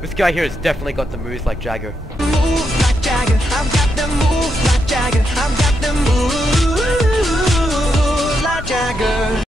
This guy here has definitely got the moves like Jagger. Jagger. I've got the like Jagger. I've got the like Jagger.